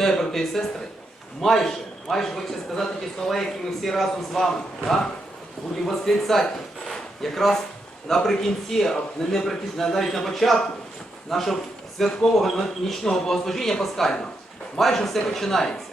Вітаю, брати і сестри. Майже, майже хочу сказати ті слова, які ми всі разом з вами да? будемо восклицати. Якраз наприкінці, навіть на початку нашого святкового нічного богослужіння пасхального, майже все починається.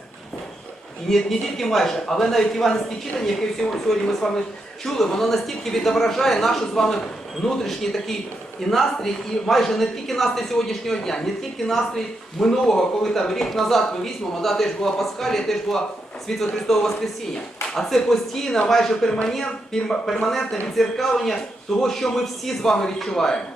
І не, не тільки майже, але навіть іванівське читання, яке сьогодні ми з вами чули, воно настільки відображає наш з вами внутрішній такий і настрій, і майже не тільки настрій сьогоднішнього дня, не тільки настрій минулого, коли там рік назад ми візьмемо, да, теж була Пасхалія, теж була світло Христового Воскресіння. А це постійне, майже перманент, перманентне відзеркалення того, що ми всі з вами відчуваємо.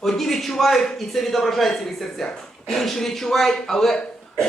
Одні відчувають, і це відображається в їх серцях. Інші відчувають, але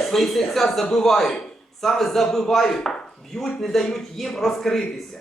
свої серця забивають. Саме забивають, б'ють, не дають їм розкритися.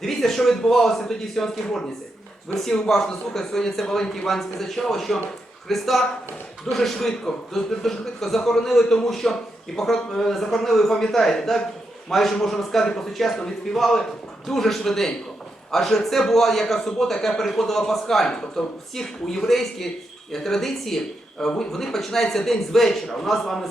Дивіться, що відбувалося тоді в Сіонській горниці. Ви всі уважно слухаєте, сьогодні це маленьке іванське зачало, що Христа дуже швидко, дуже, швидко захоронили, тому що і е, захоронили, пам'ятаєте, так? майже можемо сказати по-сучасному, відспівали дуже швиденько. Адже це була яка субота, яка переходила пасхальну. Тобто всіх у єврейській е, традиції е, ви- вони починається день з вечора. У нас з вами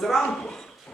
зранку.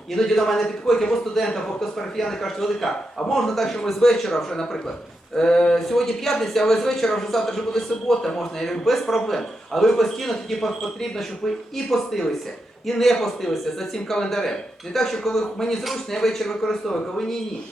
Іноді до мене підходять або студенти, або хтось парафіяни кажуть, велика, а можна так, що ми з вечора вже, наприклад. Е, сьогодні п'ятниця, але з вечора вже завтра вже буде субота, можна, я говорю, без проблем. Але постійно тоді потрібно, щоб ви і постилися, і не постилися за цим календарем. Не так, що коли мені зручно, я вечір використовую, коли ні, ні.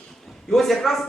І ось якраз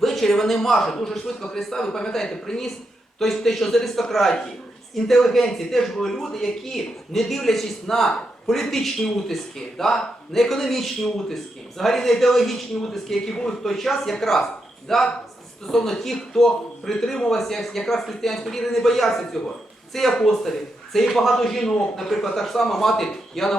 ввечері вони мажуть дуже швидко Христа, ви пам'ятаєте, приніс те, що з аристократії, з інтелігенції теж були люди, які, не дивлячись на політичні утиски, да, на економічні утиски, взагалі на ідеологічні утиски, які були в той час, якраз да, стосовно тих, хто притримувався якраз християнської віри, не боявся цього. Це і апостолі, це і багато жінок, наприклад, так само мати Яна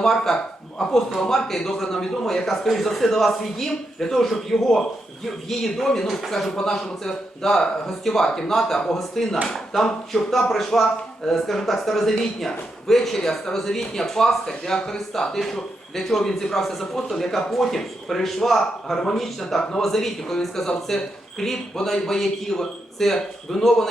Марка, апостола Марка, і добре нам відомо, яка, скоріш за все, дала свій дім для того, щоб його в її домі, ну скажімо, по-нашому, це да, гостьова кімната або гостинна, там, щоб там пройшла, е, скажімо так, старозавітня вечеря, старозавітня Пасха для Христа. Те, що для чого він зібрався з апостолом, яка потім перейшла гармонічно так, новозавітню, коли він сказав, це хліб, воно є моє тіло, це вино, воно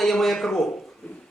є моя кров.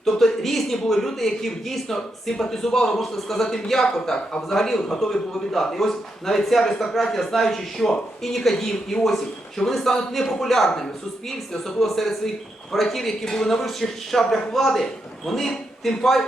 Тобто різні були люди, які дійсно симпатизували, можна сказати, м'яко так, а взагалі готові були віддати. І ось навіть ця аристократія, знаючи, що і Нікодім, і Осіп, що вони стануть непопулярними в суспільстві, особливо серед своїх братів, які були на вищих шаблях влади, вони тим пай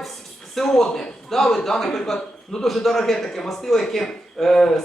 все одне дали, да, наприклад, ну дуже дороге таке мастило, яке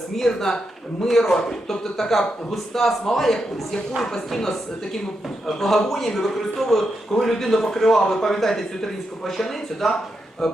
смірна, миро, тобто така густа смола, з якою постійно з такими е, благовоннями використовували, коли людину покривали, ви пам'ятаєте цю туринську плащаницю, да? Е,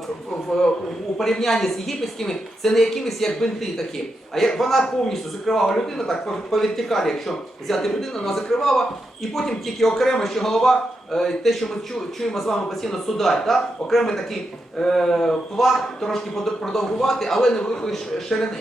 у порівнянні з єгипетськими, це не якимись як бинти такі, а як вона повністю закривала людину, так по- вертикалі, якщо взяти людину, вона закривала, і потім тільки окремо, що голова, е, те, що ми чуємо з вами постійно судать, да? окремий такий е, плат, трошки продовгувати, але невеликої ш- ширини.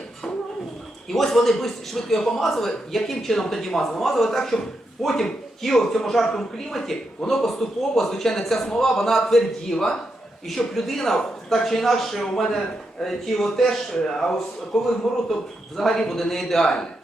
І ось вони швидко його помазали. Яким чином тоді мазали? Мазали так, щоб потім тіло в цьому жаркому кліматі, воно поступово, звичайно, ця смола, вона тверділа. І щоб людина, так чи інакше, у мене е, тіло теж, е, а коли вмру, то взагалі буде не ідеальне.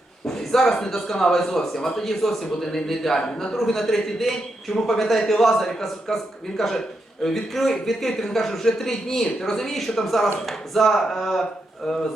І зараз недосконале зовсім, а тоді зовсім буде не, не ідеальне. На другий, на третій день, чому пам'ятаєте Лазар, він каже, е, відкрий, відкрити, він каже, вже три дні. Ти розумієш, що там зараз за е, е,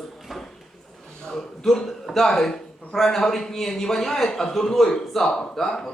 Дур... Да, правильно говорить, не, не воняет, а дурной запах. Да?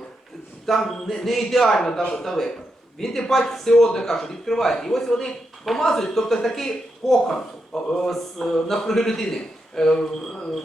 Там не, не ідеально далеко. Він тим все одно каже, відкриває. І ось вони помазують, тобто такий кокон е, навкруги людини е, е,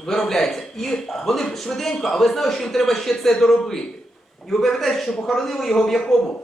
виробляється. І вони швиденько, але знають, що їм треба ще це доробити. І ви пам'ятаєте, що похоронили його в якому?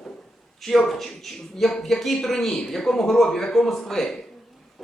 Чи, чи, чи в як- в якій труні, в якому гробі, в якому склепі?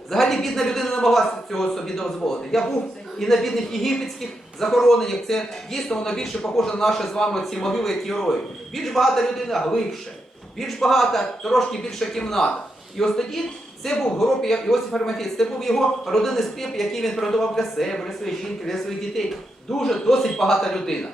Взагалі бідна людина не могла цього собі дозволити. Я був і на бідних єгипетських захороненнях. Це дійсно воно більше похоже на наші з вами ці могили, які герої. Більш багата людина глибше, більш багата, трошки більша кімната. І ось тоді це був гроб Я- Іосиф Армафієць, це був його родинний склеп, який він приготував для себе, для своєї жінки, для своїх дітей. Дуже досить багата людина.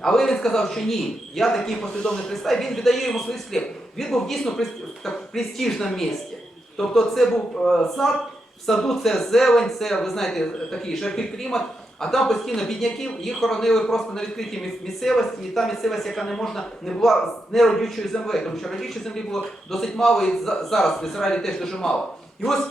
Але він сказав, що ні, я такий послідовний Христа, він віддає йому свій склеп. Він був дійсно в прес- престижному місці. Тобто це був е, сад, в саду це зелень, це, ви знаєте, такий жаркий клімат, а там постійно бідняків, їх хоронили просто на відкритій місцевості, і та місцевість, яка не можна, не була з неродючою землею, тому що родючої землі було досить мало, і зараз в Ізраїлі теж дуже мало. І ось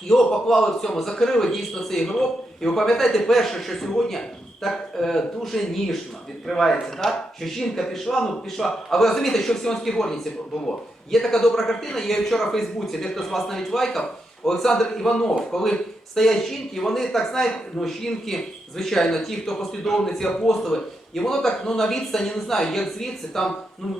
Його поклали в цьому, закрили дійсно цей гроб. І ви пам'ятаєте перше, що сьогодні так е, дуже ніжно відкривається, так? що жінка пішла, ну пішла. А ви розумієте, що в Сіонській горниці було? Є така добра картина, я вчора в Фейсбуці, дехто з вас навіть лайкав. Олександр Іванов, коли стоять жінки, вони так знають, ну жінки, звичайно, ті, хто послідовниці апостоли, і воно так ну на відстані, не знаю, як звідси, там ну,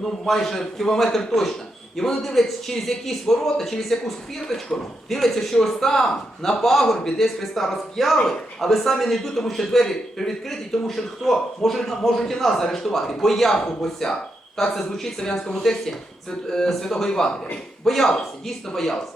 ну майже кілометр точно. І вони дивляться через якісь ворота, через якусь хвірточку, дивляться, що ось там, на пагорбі, десь Христа розп'яли, але самі не йдуть, тому що двері привідкриті, тому що хто може можуть і нас заарештувати, бояв бося. Так це звучить в слов'янському тексті е, Святого Євангелія. Боялися, дійсно боялися.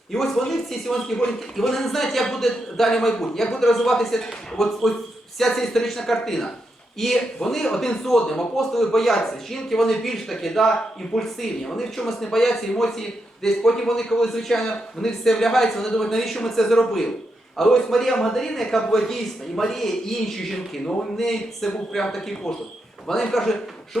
І ось вони в цій Сіонській горі, і вони не знають, як буде далі майбутнє, як буде розвиватися от, ось вся ця історична картина. І вони один з одним, апостоли бояться. Жінки вони більш такі, да, імпульсивні. Вони в чомусь не бояться емоції. Десь потім вони, коли, звичайно, вони все влягаються, вони думають, навіщо ми це зробили. Але ось Марія Магдаліна, яка була дійсна, і Марія, і інші жінки, ну в неї це був прям такий поштовх. Вона їм каже, що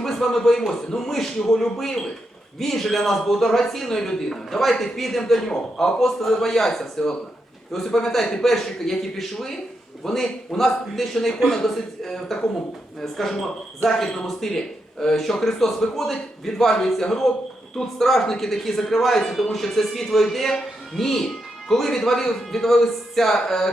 ми з вами боїмося. Ну ми ж його любили. Він же для нас був дорогоцінною людиною. Давайте підемо до нього. А апостоли бояться все одно. І ось ви пам'ятаєте, перші, які пішли, вони у нас дещо на ікона досить е, в такому, е, скажімо, західному стилі, е, що Христос виходить, відвалюється гроб, тут стражники такі закриваються, тому що це світло йде. Ні. Коли відвалив, відвалився е,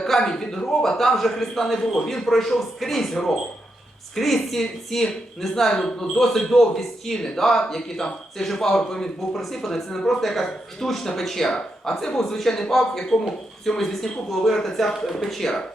камінь від гроба, там вже Христа не було. Він пройшов скрізь гроб. Скрізь ці, ці не знаю, ну, ну, досить довгі стіни, да, які там цей же пагорб він був присипаний, це не просто якась штучна печера, а це був звичайний пагорб, в якому в цьому звісняку була вирита ця е, печера.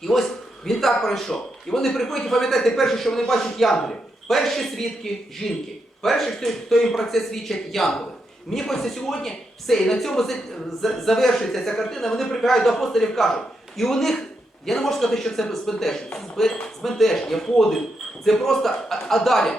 І ось він так пройшов. І вони приходять і пам'ятаєте, перше, що вони бачать янголів. Перші свідки жінки. Перші, хто, хто їм про це свідчать янголи. Мені хочеться сьогодні все, і на цьому за- за- завершується ця картина. Вони прибігають до апостолів, кажуть, і у них, я не можу сказати, що це збентеження, це збентеження, подив. Це просто, а, а далі,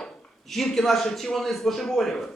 жінки наші, чи вони збожеволіли?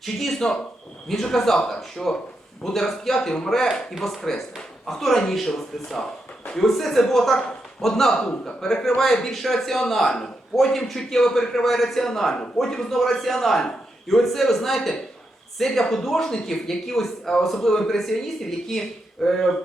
Чи дійсно, він же казав так, що буде розп'ятий, умре і воскресне. А хто раніше воскресав? І ось це, було так, одна думка, перекриває більш раціонально, потім чуттєво перекриває раціонально, потім знову раціонально. І оце, ви знаєте, це для художників, які ось, особливо імпресіоністів, які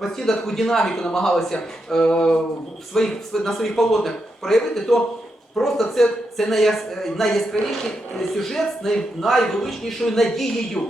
постійно таку динаміку намагалися е, своїх, на своїх полотнах проявити, то просто це, це е, найяскравіший е, сюжет з най, найвеличнішою надією.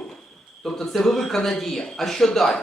Тобто це велика надія. А що далі?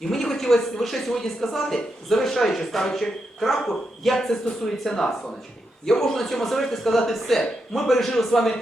І мені хотілося лише сьогодні сказати, завершаючи, ставлячи крапку, як це стосується нас, сонечки. Я можу на цьому завершити сказати все. Ми пережили з вами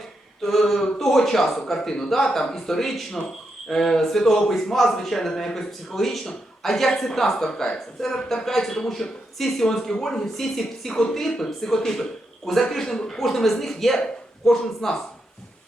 е, того часу картину, да, там, історично, е, святого письма, звичайно, там якось психологічно. А як це нас торкається? Це торкається, тому що ці сіонські горні, всі ці психотипи, психотипи, за кожним, кожним із них є кожен з нас.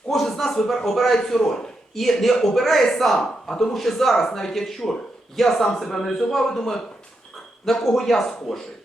Кожен з нас обирає цю роль. І не обирає сам, а тому що зараз, навіть якщо я сам себе аналізував, і думаю, на кого я схожий.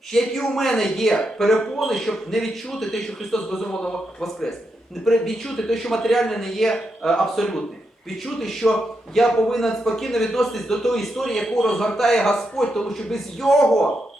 Ще які у мене є перепони, щоб не відчути те, що Христос безумовно воскрес. Не відчути те, що матеріальне не є е, абсолютним. Відчути, що я повинен спокійно відноситись до тої історії, яку розгортає Господь, тому що без Його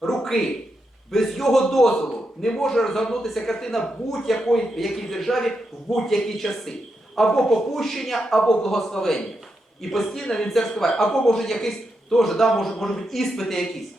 руки, без Його дозволу не може розгорнутися картина будь-якої якій державі в будь-які часи. Або попущення, або благословення. І постійно він це розкриває. Або може якийсь теж, да, може, може бути іспити якісь.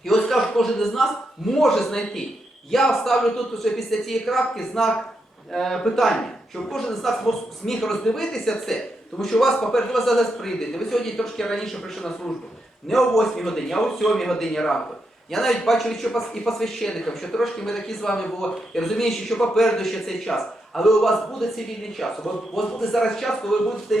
І ось кажуть, кожен із нас може знайти. Я ставлю тут уже після цієї крапки знак е, питання, щоб кожен з нас зміг роздивитися це, тому що у вас попереду вас зараз прийдете. Ви сьогодні трошки раніше прийшли на службу. Не о 8 годині, а о 7 годині ранку. Я навіть бачу що і по священникам, що трошки ми такі з вами було, і розуміючи, що попереду ще цей час. Але у вас буде цивільний час, у вас- буде зараз час, коли ви будете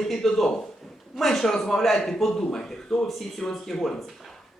йти додому. Менше розмовляйте, подумайте, хто ви всі Сіонські горниці.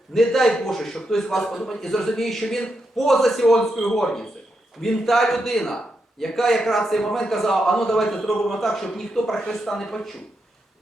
Не дай Боже, щоб хтось з вас подумає і зрозуміє, що він поза Сіонською горницею. Він та людина, яка якраз цей момент казала, а ну давайте зробимо так, щоб ніхто про Христа не почув.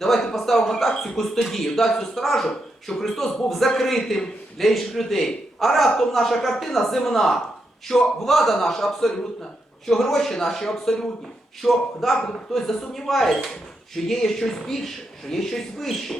Давайте поставимо так цю кустодію, да, цю стражу, щоб Христос був закритим для інших людей. А раптом наша картина земна, що влада наша абсолютна, що гроші наші абсолютні, що да, хтось засумнівається, що є щось більше, що є щось вище.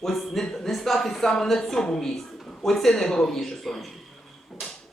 Ось не, не стати саме на цьому місці. Оце найголовніше сонечко.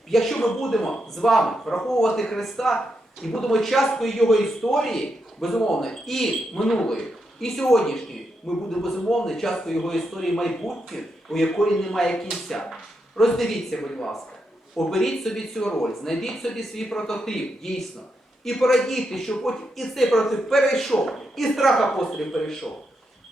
Якщо ми будемо з вами враховувати Христа і будемо часткою Його історії, безумовно, і минулої, і сьогоднішньої, ми будемо безумовно часто його історії майбутнє, у якої немає кінця. Роздивіться, будь ласка, оберіть собі цю роль, знайдіть собі свій прототип, дійсно. І порадійте, що потім і цей прототип перейшов, і страх апостолів перейшов.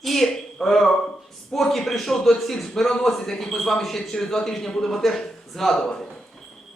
І е, спокій прийшов до цих мироносців, яких ми з вами ще через два тижні будемо теж згадувати.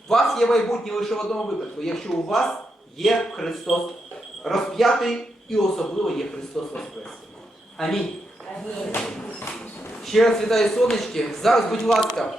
У вас є майбутнє лише в одному випадку, якщо у вас є Христос розп'ятий і особливо є Христос Воскрес. Амінь. Ще раз вітаю сонечки. Зараз, будь ласка,